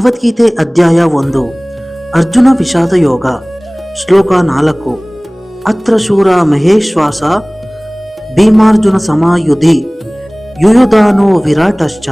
ಭಗವದ್ಗೀತೆ ಅಧ್ಯಾಯ ಒಂದು. ಅರ್ಜುನ ವಿಷಾದ ಯೋಗ. ಶ್ಲೋಕ ನಾಲ್ಕು. ಅತ್ರ ಶೂರ ಮಹೇಶ್ವಾಸ ಭೀಮಾರ್ಜುನ ಸಮಾಯುಧಿ ಯುಯುಧಾನೋ ವಿರಾಟಶ್ಚ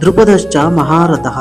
ದೃಪದಶ್ಚ ಮಹಾರಥಃ.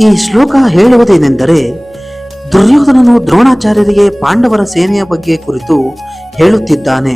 ಈ ಶ್ಲೋಕ ಹೇಳುವುದೇನೆಂದರೆ ದುರ್ಯೋಧನನು ದ್ರೋಣಾಚಾರ್ಯರಿಗೆ ಪಾಂಡವರ ಸೇನೆಯ ಬಗ್ಗೆ ಕುರಿತು ಹೇಳುತ್ತಿದ್ದಾನೆ.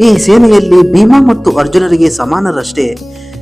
ಈ ಸೇನೆಯಲ್ಲಿ ಭೀಮ ಮತ್ತು ಅರ್ಜುನರಿಗೆ ಸಮಾನರಷ್ಟೇ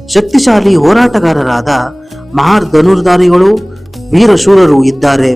ಶಕ್ತಿಶಾಲಿ ಹೋರಾಟಗಾರರಾದ ಮಹಾರ್ ಧನುರ್ಧಾರಿಗಳು, ವೀರಶೂರರು ಇದ್ದಾರೆ.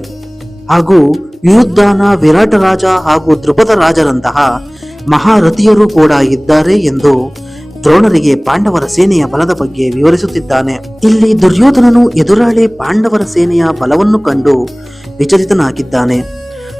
ಹಾಗೂ ಯುದ್ಧಾನ ವಿರಾಟ ರಾಜ ಹಾಗೂ ದ್ರುಪದ ರಾಜರಂತಹ ಮಹಾರಥಿಯರು ಕೂಡ ಇದ್ದಾರೆ ಎಂದು ದ್ರೋಣರಿಗೆ ಪಾಂಡವರ ಸೇನೆಯ ಬಲದ ಬಗ್ಗೆ ವಿವರಿಸುತ್ತಿದ್ದಾನೆ. ಇಲ್ಲಿ ದುರ್ಯೋಧನನು ಎದುರಾಳಿ ಪಾಂಡವರ ಸೇನೆಯ ಬಲವನ್ನು ಕಂಡು ವಿಚಲಿತನಾಗಿದ್ದಾನೆ.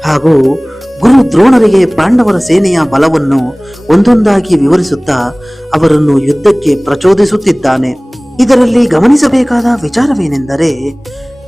ಹಾಗೂ ಗುರು ದ್ರೋಣರಿಗೆ ಪಾಂಡವರ ಸೇನೆಯ ಬಲವನ್ನು ಒಂದೊಂದಾಗಿ ವಿವರಿಸುತ್ತಾ ಅವರನ್ನು ಯುದ್ಧಕ್ಕೆ ಪ್ರಚೋದಿಸುತ್ತಿದ್ದಾನೆ. ಇದರಲ್ಲಿ ಗಮನಿಸಬೇಕಾದ ವಿಚಾರವೇನೆಂದರೆ,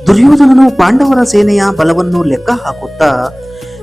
ದುರ್ಯೋಧನನು ಪಾಂಡವರ ಸೇನೆಯ ಬಲವನ್ನು ಲೆಕ್ಕ ಹಾಕುತ್ತಾ,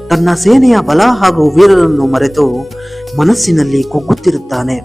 ತನ್ನ ಸೇನೆಯ ಬಲ ಹಾಗೂ ವೀರರನ್ನು ಮರೆತು ಮನಸ್ಸಿನಲ್ಲಿ ಕುಗ್ಗುತ್ತಿರುತ್ತಾನೆ.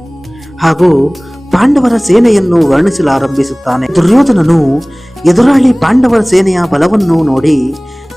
ಹಾಗೂ ಪಾಂಡವರ ಸೇನೆಯನ್ನು ವರ್ಣಿಸಲಾರಂಭಿಸುತ್ತಾನೆ. ದುರ್ಯೋಧನನು ಎದುರಾಳಿ ಪಾಂಡವರ ಸೇನೆಯ ಬಲವನ್ನು ನೋಡಿ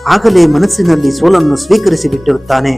ಆಗಲೇ ಮನಸ್ಸಿನಲ್ಲಿ ಸೋಲನ್ನು ಸ್ವೀಕರಿಸಿ ಬಿಟ್ಟಿರುತ್ತಾನೆ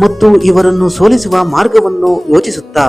ಮತ್ತು ಇವರನ್ನು ಸೋಲಿಸುವ ಮಾರ್ಗವನ್ನು ಯೋಚಿಸುತ್ತಾ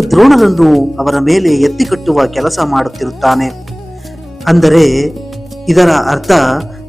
ಗುರು ಅವರ ಮೇಲೆ ಎತ್ತಿ ಕಟ್ಟುವ ಕೆಲಸ ಮಾಡುತ್ತಿರುತ್ತಾನೆ. ಅಂದರೆ ಇದರ ಅರ್ಥ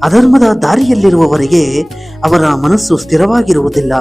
ಅಧರ್ಮದ ದಾರಿಯಲ್ಲಿರುವವರಿಗೆ ಅವರ ಮನಸ್ಸು ಸ್ಥಿರವಾಗಿರುವುದಿಲ್ಲ.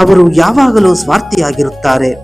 ಅವರು ಯಾವಾಗಲೂ ಸ್ವಾರ್ಥಿಯಾಗಿರುತ್ತಾರೆ.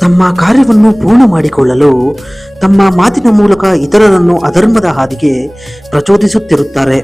ತಮ್ಮ ಕಾರ್ಯವನ್ನು ಪೂರ್ಣ ಮಾಡಿಕೊಳ್ಳಲು ತಮ್ಮ ಮಾತಿನ ಮೂಲಕ ಇತರರನ್ನು ಅಧರ್ಮದ ಹಾದಿಗೆ ಪ್ರಚೋದಿಸುತ್ತಿರುತ್ತಾರೆ.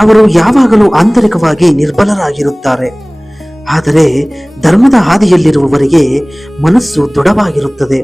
ಅವರು ಯಾವಾಗಲೂ ಆಂತರಿಕವಾಗಿ ನಿರ್ಬಲರಾಗಿರುತ್ತಾರೆ. ಆದರೆ ಧರ್ಮದ ಹಾದಿಯಲ್ಲಿರುವವರಿಗೆ ಮನಸ್ಸು ದೃಢವಾಗಿರುತ್ತದೆ,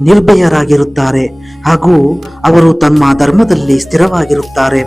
ನಿರ್ಭಯರಾಗಿರುತ್ತಾರೆ ಹಾಗೂ ಅವರು ತಮ್ಮ ಧರ್ಮದಲ್ಲಿ ಸ್ಥಿರವಾಗಿರುತ್ತಾರೆ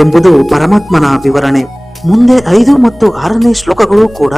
ಎಂಬುದು ಪರಮಾತ್ಮನ ವಿವರಣೆ. ಮುಂದೆ ಐದು ಮತ್ತು ಆರನೇ ಶ್ಲೋಕಗಳು ಕೂಡ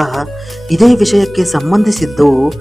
ಇದೇ ವಿಷಯಕ್ಕೆ ಸಂಬಂಧಿಸಿದ್ದು,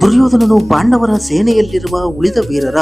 ದುರ್ಯೋಧನನು ಪಾಂಡವರ ಸೇನೆಯಲ್ಲಿರುವ ಉಳಿದ ವೀರರ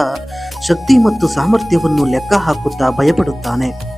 ಶಕ್ತಿ ಮತ್ತು ಸಾಮರ್ಥ್ಯವನ್ನು ಲೆಕ್ಕ ಹಾಕುತ್ತಾ ಭಯಪಡುತ್ತಾನೆ.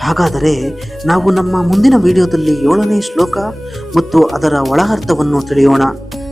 ಹಾಗಾದರೆ ನಾವು ನಮ್ಮ ಮುಂದಿನ ವಿಡಿಯೋದಲ್ಲಿ ಏಳನೇ ಶ್ಲೋಕ ಮತ್ತು ಅದರ ಒಳ ಅರ್ಥವನ್ನು ತಿಳಿಯೋಣ.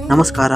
ನಮಸ್ಕಾರ.